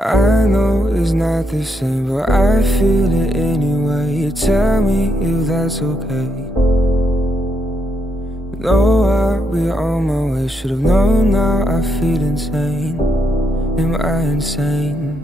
I know it's not the same, but I feel it anyway. You Tell me if that's okay. No, I'll be on my way. Should've known now I feel insane. Am I insane?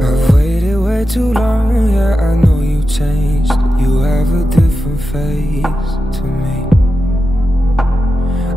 I've waited way too long, yeah, I know you changed. You have a different face to me.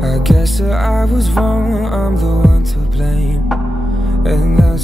I guess that I was wrong,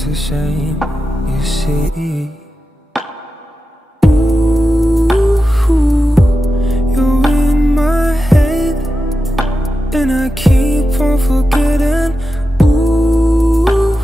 it's a shame, you see. Ooh, you're in my head And I keep on forgetting. Ooh,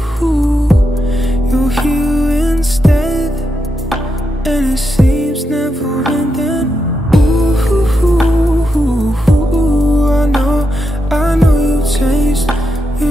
you're here instead And it seems never ending. Ooh, I know, I know you changed.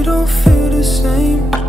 Don't feel the same.